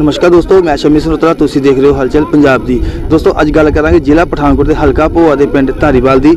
ਨਮਸਕਾਰ ਦੋਸਤੋ, ਮੈਂ ਸ਼ਮੀ ਸਨੋਤਰਾ ਤੁਸੀਂ ਦੇਖ ਰਹੇ ਹੋ ਹਲਚਲ ਪੰਜਾਬ ਦੀ। ਦੋਸਤੋ, ਅੱਜ ਗੱਲ ਕਰਾਂਗੇ ਜ਼ਿਲ੍ਹਾ ਪਠਾਨਕੋਟ ਦੇ ਹਲਕਾ ਭੋਆ ਦੇ ਪਿੰਡ ਧਾਰੀਵਾਲ ਦੀ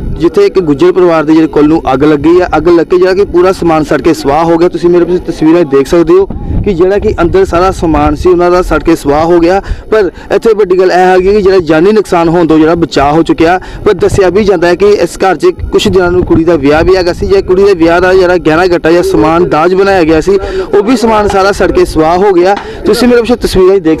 ਜਿੱਥੇ ਇੱਕ ਗੁੱਜਰ ਪਰਿਵਾਰ ਦੇ ਜਿਹੜੇ ਕੁੱਲ ਨੂੰ ਅੱਗ ਲੱਗੀ ਆ, ਅੱਗ ਲੱਗ ਕੇ ਜਿਹੜਾ ਕਿ ਪੂਰਾ ਸਮਾਨ ਸੜ ਕੇ ਸਵਾਹ ਹੋ ਗਿਆ। ਤੁਸੀਂ ਮੇਰੇ ਪਿੱਛੇ ਤਸਵੀਰਾਂ 'ਚ ਦੇਖ ਸਕਦੇ ਹੋ ਕਿ ਜਿਹੜਾ ਕਿ ਅੰਦਰ ਸਾਰਾ ਸਮਾਨ ਸੀ, ਉਹਨਾਂ ਦਾ ਸੜ ਕੇ ਸਵਾਹ ਹੋ ਗਿਆ। ਪਰ ਇੱਥੇ ਵੱਡੀ ਗੱਲ ਇਹ ਹੈਗੀ ਕਿ ਜਿਹੜਾ ਜਾਨੀ ਨੁਕਸਾਨ ਹੋਣ ਤੋਂ ਜਿਹੜਾ ਬਚਾਅ ਹੋ ਚੁੱਕਿਆ। ਪਰ ਦੱਸਿਆ ਵੀ ਜਾਂਦਾ ਹੈ ਕਿ ਇਸ ਘਰ 'ਚ ਕੁਝ ਦਿਨਾਂ ਨੂੰ ਕੁੜੀ ਦਾ ਵਿਆਹ ਵੀ ਹੈਗਾ ਸੀ, ਜੇ ਕੁੜੀ ਦੇ ਵਿਆਹ ਦਾ ਜਿਹੜਾ ਗਹਿਣਾ ਗੱਟਾ ਜਾਂ ਸਮਾਨ ਦਾਜ ਬਣਾਇਆ ਗਿਆ ਸੀ, ਉਹ ਵੀ ਸਮਾਨ ਸਾਰਾ ਸੜ ਕੇ ਸਵਾਹ ਹੋ ਗਿਆ। ਤੁਸੀਂ ਮੇਰੇ ਪਿੱਛੇ ਤਸਵੀਰਾਂ 'ਚ ਦੇਖ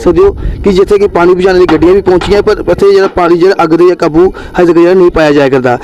ਸਕਦੇ ਹੋ ਕਿ ਜਿੱਥੇ ਕਿ ਪਾਣੀ ਬੁਝਾਉਣ ਦੀ ਗੱਡੀਆਂ ਵੀ ਪਹੁੰਚੀਆਂ, ਪਰ ਇੱਥੇ ਜਿਹੜਾ ਪਾਣੀ ਜਿਹੜਾ ਅੱਗ ਦੇ ਕਾਬੂ ਹਜੇ ਤੱਕ ਜਿਹੜਾ ਨਹੀਂ ਪਾਇਆ ਜਾਇਆ ਕਰਦਾ।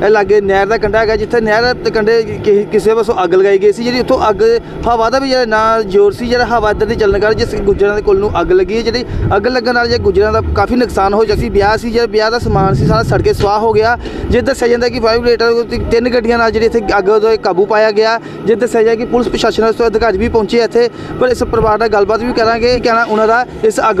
ਇਹ ਲਾਗੇ ਨਹਿਰ ਦਾ ਕੰਢਾ ਹੈਗਾ ਜਿੱਥੇ ਨਹਿਰ ਦੇ ਕੰਢੇ ਕਿ- ਕਿਸੇ ਪਾਸੋਂ ਅੱਗ ਲਗਾਈ ਗਈ ਸੀ, ਜਿਹੜੀ ਉੱਥੋਂ ਅੱਗ, ਹਵਾ ਦਾ ਵੀ ਜਿਹੜਾ ਨਾ ਜ਼ੋਰ ਸੀ, ਜਿਹੜਾ ਹਵਾ ਇੱਧਰ ਦੀ ਚੱਲਣ ਕਾਰਨ ਜਿਸ ਗੁੱਜਰਾਂ ਦੇ ਕੋਲ ਨੂੰ ਅੱਗ ਲੱਗੀ ਹੈ, ਜਿਹੜੀ ਅੱਗ ਲੱਗਣ ਨਾਲ ਜੇ ਗੁੱਜਰਾਂ ਦਾ ਕਾਫੀ ਨੁਕਸਾਨ ਹੋ ਸੀ, ਵਿਆਹ ਸੀ, ਜਿਹੜਾ ਵਿਆਹ ਦਾ ਸਮਾਨ ਸੀ, ਸਾਰਾ ਸੜ ਕੇ ਸਵਾਹ ਹੋ ਗਿਆ। ਜੇ ਦੱਸਿਆ ਜਾਂਦਾ ਕਿ ਫਾਈਵ ਰੇਟਰ ਤਿੰਨ ਗੱਡੀਆਂ ਨਾਲ ਜਿਹੜੀ ਇੱਥੇ ਅੱਗ ਦਾ ਕਾਬੂ ਪਾਇਆ ਗਿਆ। ਜੇ ਦੱਸਿਆ ਜਾ ਕਿ ਪੁਲਿਸ ਪ੍ਰਸ਼ਾਸਨ ਤੋਂ ਅਧਿਕਾਰੀ ਵੀ ਪਹੁੰਚੇ ਇੱਥੇ, ਪਰ ਇਸ ਪਰਿਵਾਰ ਨਾਲ ਗੱਲਬਾਤ ਵੀ ਕਰਾਂਗੇ ਕੀ ਕਹਿਣਾ ਉਹਨਾਂ ਦਾ ਇਸ ਅੱਗ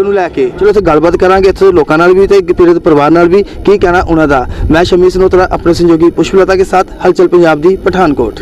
ਨੂੰ ਲੈ ਕੇ। ਚਲੋ, ਇੱਥੇ ਗੱਲਬਾਤ ਕਰਾਂਗੇ ਇੱਥੇ ਲੋਕਾਂ ਨਾਲ ਵੀ ਤੇ ਪੀੜਤ ਪਰਿਵਾਰ ਨਾਲ ਵੀ, ਕੀ ਕਹਿਣਾ ਉਹਨਾਂ ਦਾ। ਮੈਂ ਸ਼ਮੀ ਸਨੋਤਰਾ, ਆਪਣੇ ਸੰਯੋਗੀ ਪੁਸ਼ਪਲਤਾ ਕੇ ਸਾਥ ਹਲਚਲ ਪੰਜਾਬ ਦੀ ਪਠਾਨਕੋਟ।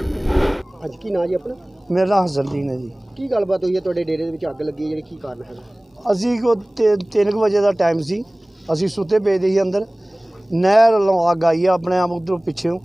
ਅੱਜ ਕੀ ਨਾਂ ਜੀ ਆਪਣਾ? ਮੇਰਾ ਨਾਮ ਹਸਨਦੀਨ ਹੈ ਜੀ। ਕੀ ਗੱਲਬਾਤ ਹੋਈ ਹੈ ਤੁਹਾਡੇ ਡੇਰੇ ਦੇ ਵਿੱਚ? ਅੱਗ ਲੱਗੀ ਹੈ ਜਿਹੜੀ ਕੀ ਕਾਰਨ ਹੈ ਅਸੀਂ ਕੋ 3 ਵਜੇ ਦਾ ਟਾਈਮ ਸੀ। ਅਸੀਂ ਸੁੱਤੇ ਪਏ ਦੇ ਸੀ ਅੰਦਰ। ਨਹਿਰ ਵੱਲੋਂ ਅੱਗ ਆਈ ਆ ਆਪਣੇ ਆਪ ਉਧਰੋਂ ਪਿੱਛੇੋਂ।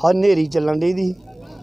ਹਨੇਰੀ ਚੱਲਣ ਦੀ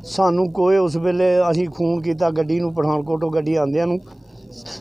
ਸਾਨੂੰ ਕੋਈ ਉਸ ਵੇਲੇ ਅਸੀਂ ਖੂਨ ਕੀਤਾ ਗੱਡੀ ਨੂੰ ਪਠਾਨਕੋਟੋਂ ਗੱਡੀ ਆਂਦਿਆਂ ਨੂੰ।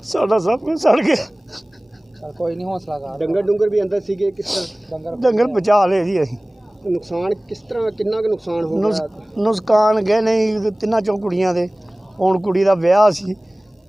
ਸਾਡਾ ਸਭ ਕੁਝ ਸੜ ਗਿਆ। ਕੋਈ ਨਹੀਂ ਹੌਸਲਾ ਕਰ ਡੰਗਰ ਡੁੰਗਰ ਵੀ ਅੰਦਰ ਸੀਗੇ ਕਿਸ ਤਰ੍ਹਾਂ? ਡੰਗਰ ਡੰਗਰ ਬਚਾ ਲਏ ਜੀ ਅਸੀਂ। ਨੁਕਸਾਨ ਕਿਸ ਤਰ੍ਹਾਂ ਕਿੰਨਾ ਕੁ ਨੁਕਸਾਨ ਹੋ ਗਿਆ? ਨੁਸਕਾਨ ਗਏ ਨਹੀਂ ਤਿੰਨਾਂ ਚੋਂ ਕੁੜੀਆਂ ਦੇ। ਹੁਣ ਕੁੜੀ ਦਾ ਵਿਆਹ ਸੀ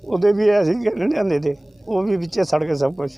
ਉਹਦੇ ਵੀ ਐਸੀ ਗਹਿਣੇ ਤੇ ਉਹ ਵੀ ਵਿੱਚੇ ਸੜ ਗਏ ਸਭ ਕੁਝ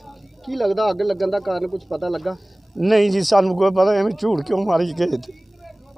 ਕੀ ਲੱਗਦਾ ਅੱਗ ਲੱਗਣ ਦਾ ਕਾਰਨ ਕੁਝ ਪਤਾ ਲੱਗਾ? ਨਹੀਂ ਜੀ ਸਾਨੂੰ ਕੋਈ ਪਤਾ ਐਵੇਂ ਝੂਠ ਕਿਉਂ ਮਾਰੀ ਗਏ ਤੇ।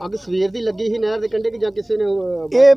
ਅੱਗ ਸਵੇਰ ਦੀ ਲੱਗੀ ਸੀ ਨਹਿਰ ਦੇ ਕੰਢੇ ਕਿ ਜਾਂ ਕਿਸੇ ਨੇ ਅਹ, ਇਹ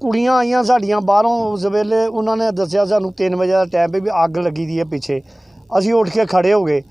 ਕੁੜੀਆਂ ਆਈਆਂ ਸਾਡੀਆਂ ਬਾਹਰੋਂ ਉਸ ਵੇਲੇ ਉਹਨਾਂ ਨੇ ਦੱਸਿਆ ਸਾਨੂੰ 3 ਵਜੇ ਦਾ ਟਾਈਮ ਵੀ ਅੱਗ ਲੱਗੀ ਦੀ ਹੈ ਪਿੱਛੇ। ਅਸੀਂ ਉੱਠ ਕੇ ਖੜੇ ਹੋ ਗਏ।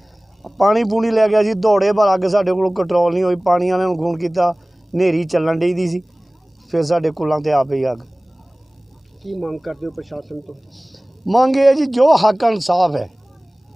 ਪਾਣੀ ਪੂਣੀ ਲੈ ਗਿਆ ਸੀ ਦੌੜੇ ਪਰ ਅੱਗ ਸਾਡੇ ਕੋਲੋਂ ਕੰਟਰੋਲ ਨਹੀਂ ਹੋਈ ਪਾਣੀ ਵਾਲਿਆਂ ਨੂੰ ਫੋਨ ਕੀਤਾ ਹਨੇਰੀ ਚੱਲਣ ਡਈ ਦੀ ਸੀ ਫਿਰ ਸਾਡੇ ਕੁੱਲਾਂ ਤੇ ਆ ਪਈ ਅੱਗ। ਕੀ ਮੰਗ ਕਰਦੇ ਹੋ ਪ੍ਰਸ਼ਾਸਨ ਤੋਂ? ਮੰਗ ਇਹ ਜੀ ਜੋ ਹੱਕ ਇਨਸਾਫ ਹੈ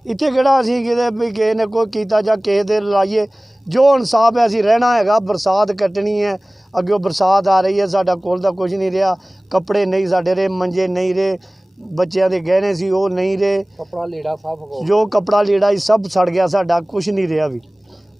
ਇੱਥੇ ਕਿਹੜਾ ਅਸੀਂ ਕਿਤੇ ਵੀ ਕਿਸੇ ਨੇ ਕੋਈ ਕੀਤਾ ਜਾਂ ਕਿਸੇ ਦੇ ਲਾਈਏ ਜੋ ਇਨਸਾਫ ਹੈ ਅਸੀਂ ਰਹਿਣਾ ਹੈਗਾ ਬਰਸਾਤ ਕੱਟਣੀ ਹੈ ਅੱਗੇ ਬਰਸਾਤ ਆ ਰਹੀ ਹੈ ਸਾਡਾ ਕੋਲ ਦਾ ਕੁਝ ਨਹੀਂ ਰਿਹਾ ਕੱਪੜੇ ਨਹੀਂ ਸਾਡੇ ਰਹੇ ਮੰਜੇ ਨਹੀਂ ਰਹੇ ਬੱਚਿਆਂ ਦੇ ਗਹਿਣੇ ਸੀ ਉਹ ਨਹੀਂ ਰਹੇ। ਕਪੜਾ ਲੀੜਾ ਸਭ ਹੋ ਜੋ ਕਪੜਾ ਲੀੜਾ ਸੀ ਸਭ ਸੜ ਗਿਆ ਸਾਡਾ ਕੁਝ ਨਹੀਂ ਰਿਹਾ ਵੀ।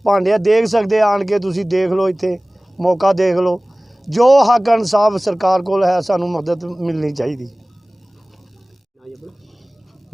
ਭਾਂਡਿਆ ਦੇਖ ਸਕਦੇ ਆਣ ਕੇ ਤੁਸੀਂ ਦੇਖ ਲਓ ਇੱਥੇ ਮੌਕਾ ਦੇਖ ਲਓ। ਜੋ ਹੱਕ ਇਨਸਾਫ ਸਰਕਾਰ ਕੋਲ ਹੈ ਸਾਨੂੰ ਮਦਦ ਮਿਲਣੀ ਚਾਹੀਦੀ।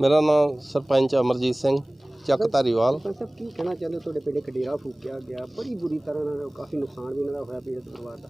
ਮੇਰਾ ਨਾਮ ਸਰਪੰਚ ਅਮਰਜੀਤ ਸਿੰਘ ਚੱਕ ਧਾਰੀਵਾਲ। ਸਾਹਿਬ ਕੀ ਕਹਿਣਾ ਚਾਹੁੰਦੇ ਹੋ? ਤੁਹਾਡੇ ਪਿੰਡ ਇੱਕ ਡੇਰਾ ਫੂਕਿਆ ਗਿਆ ਬੜੀ ਬੁਰੀ ਤਰ੍ਹਾਂ ਨਾਲ ਕਾਫੀ ਨੁਕਸਾਨ ਵੀ ਇਹਨਾਂ ਦਾ ਹੋਇਆ ਪੀੜਤ ਪਰਿਵਾਰ ਦਾ।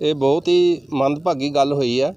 ਇਹ ਬਹੁਤ ਹੀ ਮੰਦਭਾਗੀ ਗੱਲ ਹੋਈ ਹੈ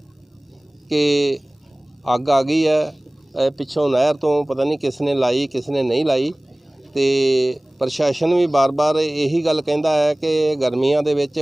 ਕਿ ਅੱਗ ਆ ਗਈ ਹੈ ਪਿੱਛੋਂ ਨਹਿਰ ਤੋਂ ਪਤਾ ਨਹੀਂ ਕਿਸ ਨੇ ਲਾਈ, ਕਿਸ ਨੇ ਨਹੀਂ ਲਾਈ ਤੇ ਪ੍ਰਸ਼ਾਸਨ ਵੀ ਬਾਰ-ਬਾਰ ਇਹੀ ਗੱਲ ਕਹਿੰਦਾ ਹੈ ਕਿ ਗਰਮੀਆਂ ਦੇ ਵਿੱਚ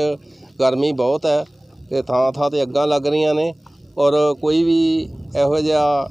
ਗਰਮੀ ਬਹੁਤ ਹੈ ਤੇ ਥਾਂ ਥਾਂ ਤੇ ਅੱਗਾਂ ਲੱਗ ਰਹੀਆਂ ਨੇ ਔਰ ਕੋਈ ਵੀ ਇਹੋ ਜਿਹਾ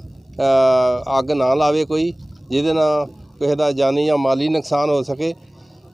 ਅੱਗ ਨਾ ਲਾਵੇ ਕੋਈ, ਜਿਹਦੇ ਨਾਲ ਕਿਸੇ ਦਾ ਜਾਨੀ ਜਾਂ ਮਾਲੀ ਨੁਕਸਾਨ ਹੋ ਸਕੇ।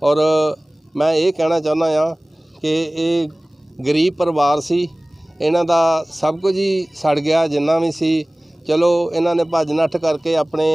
ਔਰ ਮੈਂ ਇਹ ਕਹਿਣਾ ਚਾਹੁੰਦਾ ਆ ਕਿ ਇਹ ਗਰੀਬ ਪਰਿਵਾਰ ਸੀ, ਇਹਨਾਂ ਦਾ ਸਭ ਕੁਝ ਹੀ ਸੜ ਗਿਆ, ਜਿੰਨਾ ਵੀ ਸੀ ਚਲੋ ਇਹਨਾਂ ਨੇ ਭੱਜ ਨੱਠ ਕਰਕੇ ਆਪਣੇ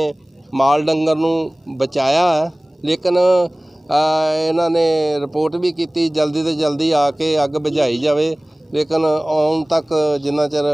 ਮਾਲ ਡੰਗਰ ਨੂੰ ਬਚਾਇਆ ਲੇਕਿਨ ਇਹਨਾਂ ਨੇ ਰਿਪੋਰਟ ਵੀ ਕੀਤੀ, ਜਲਦੀ ਤੋਂ ਜਲਦੀ ਆ ਕੇ ਅੱਗ ਬੁਝਾਈ ਜਾਵੇ। ਲੇਕਿਨ ਆਉਣ ਤੱਕ ਜਿੰਨਾ ਚਿਰ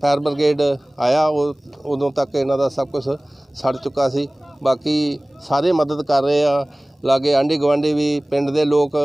ਫਾਇਰ ਬ੍ਰਿਗੇਡ ਆਇਆ, ਉਹ, ਉਦੋਂ ਤੱਕ ਇਹਨਾਂ ਦਾ ਸਭ ਕੁਝ ਸੜ ਚੁੱਕਾ ਸੀ। ਬਾਕੀ ਸਾਰੇ ਮਦਦ ਕਰ ਰਹੇ ਆ। ਲਾਗੇ ਆਂਢੀ ਗੁਆਂਢੀ ਵੀ, ਪਿੰਡ ਦੇ ਲੋਕ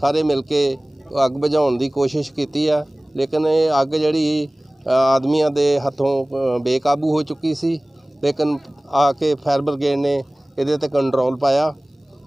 ਸਾਰੇ ਮਿਲ ਕੇ ਅੱਗ ਬੁਝਾਉਣ ਦੀ ਕੋਸ਼ਿਸ਼ ਕੀਤੀ ਆ। ਲੇਕਿਨ ਇਹ ਅੱਗ ਜਿਹੜੀ ਆਦਮੀਆਂ ਦੇ ਹੱਥੋਂ ਬੇਕਾਬੂ ਹੋ ਚੁੱਕੀ ਸੀ, ਲੇਕਿਨ ਆ ਕੇ ਫਾਇਰ ਬ੍ਰਿਗੇਡ ਨੇ ਇਹਦੇ ਤੇ ਕੰਟਰੋਲ ਪਾਇਆ।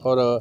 ਔਰ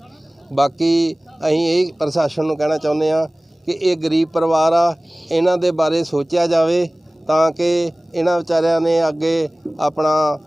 ਬਾਕੀ ਅਸੀਂ ਇਹ ਪ੍ਰਸ਼ਾਸਨ ਨੂੰ ਕਹਿਣਾ ਚਾਹੁੰਦੇ ਆ ਕਿ ਇਹ ਗਰੀਬ ਪਰਿਵਾਰ ਆ, ਇਹਨਾਂ ਦੇ ਬਾਰੇ ਸੋਚਿਆ ਜਾਵੇ ਤਾਂ ਕਿ ਇਹਨਾਂ ਵਿਚਾਰਿਆਂ ਨੇ ਅੱਗੇ ਆਪਣਾ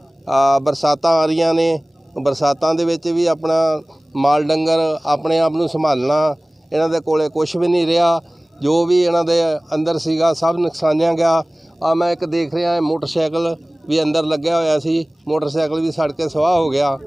ਬਰਸਾਤਾਂ ਆ ਰਹੀਆਂ ਨੇ, ਬਰਸਾਤਾਂ ਦੇ ਵਿੱਚ ਵੀ ਆਪਣਾ ਮਾਲ ਡੰਗਰ ਆਪਣੇ ਆਪ ਨੂੰ ਸੰਭਾਲਣਾ, ਇਹਨਾਂ ਦੇ ਕੋਲੇ ਕੁਝ ਵੀ ਨਹੀਂ ਰਿਹਾ। ਜੋ ਵੀ ਇਹਨਾਂ ਦੇ ਅੰਦਰ ਸੀਗਾ ਸਭ ਨੁਕਸਾਨਿਆ ਗਿਆ। ਆ ਮੈਂ ਇੱਕ ਦੇਖ ਰਿਹਾ ਹਾਂ ਮੋਟਰਸਾਈਕਲ ਵੀ ਅੰਦਰ ਲੱਗਿਆ ਹੋਇਆ ਸੀ। ਮੋਟਰਸਾਈਕਲ ਵੀ ਸੜ ਕੇ ਸਵਾਹ ਹੋ ਗਿਆ।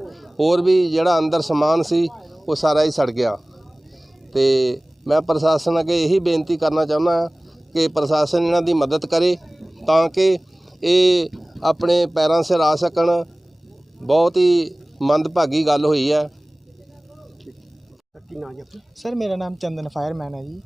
ਹੋਰ ਵੀ ਜਿਹੜਾ ਅੰਦਰ ਸਮਾਨ ਸੀ ਉਹ ਸਾਰਾ ਹੀ ਸੜ ਗਿਆ। ਤੇ ਮੈਂ ਪ੍ਰਸ਼ਾਸਨ ਅੱਗੇ ਇਹੀ ਬੇਨਤੀ ਕਰਨਾ ਚਾਹੁੰਦਾ ਕਿ ਪ੍ਰਸ਼ਾਸਨ ਇਹਨਾਂ ਦੀ ਮਦਦ ਕਰੇ ਤਾਂ ਕਿ ਇਹ ਆਪਣੇ ਪੈਰਾਂ ਸਿਰ ਆ ਸਕਣ। ਬਹੁਤ ਹੀ ਮੰਦਭਾਗੀ ਗੱਲ ਹੋਈ ਹੈ। ਸਰ ਮੇਰਾ ਨਾਮ ਚੰਦਨ ਫਾਇਰਮੈਨ ਹੈ ਜੀ।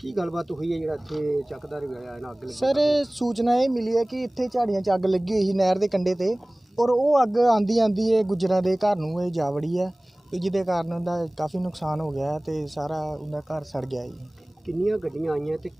ਕੀ ਗੱਲਬਾਤ ਹੋਈ ਹੈ ਜਿਹੜਾ ਇੱਥੇ ਚੱਕਦਾਰ ਹੋਇਆ ਇਹਨਾਂ ਅੱਗ ਲੱਗੀ? ਸਰ ਸੂਚਨਾ ਇਹ ਮਿਲੀ ਹੈ ਕਿ ਇੱਥੇ ਝਾੜੀਆਂ 'ਚ ਅੱਗ ਲੱਗੀ ਹੋਈ ਸੀ ਨਹਿਰ ਦੇ ਕੰਢੇ ਤੇ ਔਰ ਉਹ ਅੱਗ ਆਂਦੀ ਆਂਦੀ ਇਹ ਗੁੱਜਰਾਂ ਦੇ ਘਰ ਨੂੰ ਇਹ ਜਾ ਵੜੀ ਹੈ ਤੇ ਜਿਹਦੇ ਕਾਰਨ ਉਹਦਾ ਕਾਫੀ ਨੁਕਸਾਨ ਹੋ ਗਿਆ ਤੇ ਸਾਰਾ ਉਹਦਾ ਘਰ ਸੜ ਗਿਆ ਜੀ। ਕਿੰਨੀਆਂ ਗੱਡੀਆਂ ਆਈਆਂ ਤੇ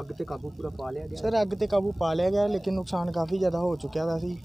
ਅੱਗ ਤੇ ਕਾਬੂ ਪੂਰਾ ਪਾ ਲਿਆ ਗਿਆ? ਸਰ ਅੱਗ ਤੇ ਕਾਬੂ ਪਾ ਲਿਆ ਗਿਆ ਲੇਕਿਨ ਨੁਕਸਾਨ ਕਾਫੀ ਜ਼ਿਆਦਾ ਹੋ ਚੁੱਕਿਆ ਦਾ ਸੀ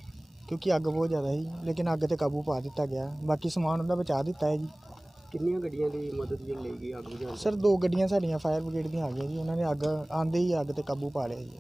ਕਿਉਂਕਿ ਅੱਗ ਬਹੁਤ ਜ਼ਿਆਦਾ ਸੀ ਲੇਕਿਨ ਅੱਗ ਤੇ ਕਾਬੂ ਪਾ ਦਿੱਤਾ ਗਿਆ। ਬਾਕੀ ਸਮਾਨ ਉਹਦਾ ਬਚਾ ਦਿੱਤਾ ਹੈ ਜੀ। ਕਿੰਨੀਆਂ ਗੱਡੀਆਂ ਦੀ ਮਦਦ ਜਿਹੜੀ ਲਈ ਗਈ ਅੱਗ ਬੁਝਾਉਣ ਸਰ ਦੋ ਗੱਡੀਆਂ ਸਾਡੀਆਂ ਫਾਇਰ ਬ੍ਰਿਗੇਡ ਦੀਆਂ ਆ ਗਈਆਂ ਜੀ। ਉਹਨਾਂ ਨੇ ਅੱਗ ਆਂਦੇ ਹੀ ਅੱਗ ਤੇ ਕਾਬੂ ਪਾ ਲਿਆ ਜੀ।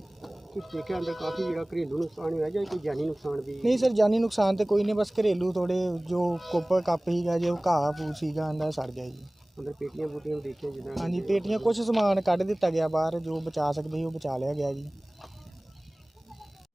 ਕਿ ਦੇਖਿਆ ਅੰਦਰ ਕਾਫੀ ਜਿਹੜਾ ਘਰੇਲੂ ਨੁਕਸਾਨ ਹੋਇਆ ਜਾਂ ਕੋਈ ਜਾਨੀ ਨੁਕਸਾਨ ਵੀ? ਨਹੀਂ ਸਰ ਜਾਨੀ ਨੁਕਸਾਨ ਤੇ ਕੋਈ ਨਹੀਂ ਬਸ ਘਰੇਲੂ ਥੋੜੇ ਜੋ ਕੁੱਪ ਕੱਪ ਸੀਗਾ ਜੋ ਘਾਹ ਫੂ ਸੀਗਾ ਅੰਦਰ ਸੜ ਗਿਆ ਜੀ। ਅੰਦਰ ਪੇਟੀਆਂ ਪੂਟੀਆਂ ਵੀ ਦੇਖੀਆਂ ਜਿੱਦਾਂ ਹਾਂਜੀ ਪੇਟੀਆਂ ਕੁਝ ਸਮਾਨ ਕੱਢ ਦਿੱਤਾ ਗਿਆ ਬਾਹਰ ਜੋ ਬਚਾ ਸਕਦੇ ਸੀ ਉਹ ਬਚਾ ਲਿਆ ਗਿਆ ਜੀ।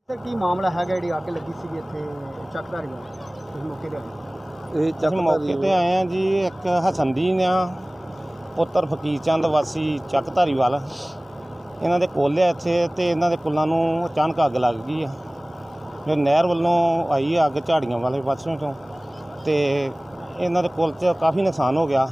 ਸਰ ਕੀ ਮਾਮਲਾ ਹੈਗਾ ਜਿਹੜੀ ਅੱਗ ਲੱਗੀ ਸੀ ਇੱਥੇ ਚੱਕਦਾਰ ਤੁਸੀਂ ਮੌਕੇ ਤੇ ਇਹ ਅਸੀਂ ਮੌਕੇ ਤੇ ਆਏ ਆ ਜੀ ਇੱਕ ਹਸਨਦੀਨ ਆ ਪੁੱਤਰ ਫਕੀਰ ਚੰਦ ਵਾਸੀ ਚੱਕ ਧਾਰੀਵਾਲ। ਇਹਨਾਂ ਦੇ ਕੋਲ ਆ ਇੱਥੇ ਤੇ ਇਹਨਾਂ ਦੇ ਕੁੱਲਾਂ ਨੂੰ ਅਚਾਨਕ ਅੱਗ ਲੱਗ ਗਈ ਆ। ਜੋ ਨਹਿਰ ਵੱਲੋਂ ਆਈ ਆ ਅੱਗ ਝਾੜੀਆਂ ਵਾਲੇ ਪਾਸਿਓਂ ਤੋਂ ਤੇ ਇਹਨਾਂ ਦੇ ਕੁੱਲ 'ਚ ਕਾਫੀ ਨੁਕਸਾਨ ਹੋ ਗਿਆ।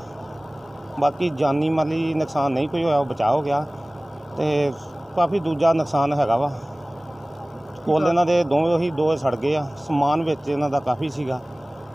ਬਾਕੀ ਜਾਨੀ ਮਾਲੀ ਨੁਕਸਾਨ ਨਹੀਂ ਕੋਈ ਹੋਇਆ ਉਹ ਬਚਾਅ ਹੋ ਗਿਆ ਤੇ ਕਾਫੀ ਦੂਜਾ ਨੁਕਸਾਨ ਹੈਗਾ ਵਾ। ਕੁੱਲ ਇਹਨਾਂ ਦੇ ਦੋਵੇਂ ਉਹੀ ਦੋ ਸੜ ਗਏ ਆ। ਸਮਾਨ ਵਿੱਚ ਇਹਨਾਂ ਦਾ ਕਾਫੀ ਸੀਗਾ।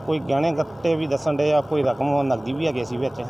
ਕੋਈ ਗਹਿਣੇ ਗੱਟੇ ਵੀ ਦੱਸਣ ਦੇ ਆ, ਕੋਈ ਰਕਮ ਨਕਦੀ ਵੀ ਹੈਗੇ ਸੀ ਵਿੱਚ।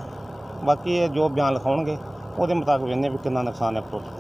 ਬਾਕੀ ਇਹ ਜੋ ਬਿਆਨ ਲਿਖਾਉਣਗੇ, ਉਹਦੇ ਮੁਤਾਬਕ ਵੇਖਦੇ ਵੀ ਕਿੰਨਾ ਨੁਕਸਾਨ ਹੈ ਟੋਟਲ